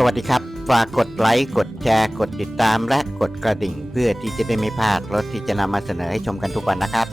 สวัสดีครับ ฝากกดไลค์ กดแชร์ กดติดตามและกดกระดิ่ง เพื่อที่จะได้ไม่พลาดรถที่จะนำมาเสนอให้ชมกันทุกวันนะครับ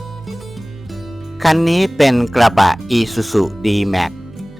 คันนี้เป็นกระบะ Isuzu D-Max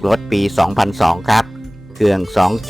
รถปี 2002 ครับ เครื่อง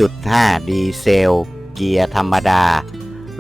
2.5 ดีเซล เกียร์ธรรมดา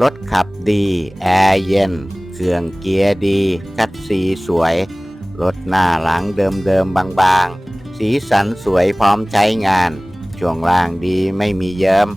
รถขับดี แอร์เย็น เครื่องเกียร์ดี คัดสีสวย รถหน้าหลังเดิมๆบางๆ สีสันสวยพร้อมใช้งาน ช่วงล่างดีไม่มีเยิ้ม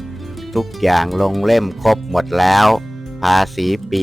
ทุกอย่างลงเล่มครบหมดแล้ว ภาษีปี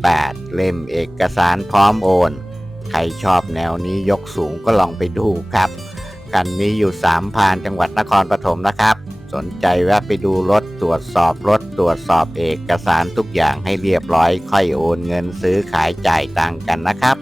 68 เล่มเอกสารพร้อมโอน ใครชอบแนวนี้ยกสูงก็ลองไปดูครับกันนี้อยู่สามพานจังหวัดนครปฐมนะครับ สนใจแวะไปดูรถตรวจสอบรถตรวจสอบเอกสารทุกอย่างให้เรียบร้อย ค่อยโอนเงินซื้อขายจ่ายตังกันนะครับ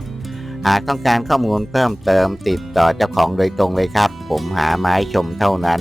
หากต้องการข้อมูลเพิ่มเติมติดต่อเจ้าของโดยตรงเลยครับ ผมหาไม้ชมเท่านั้น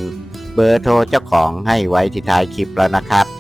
เบอร์โทรเจ้าของให้ไว้ที่ท้ายคลิปแล้วนะครับ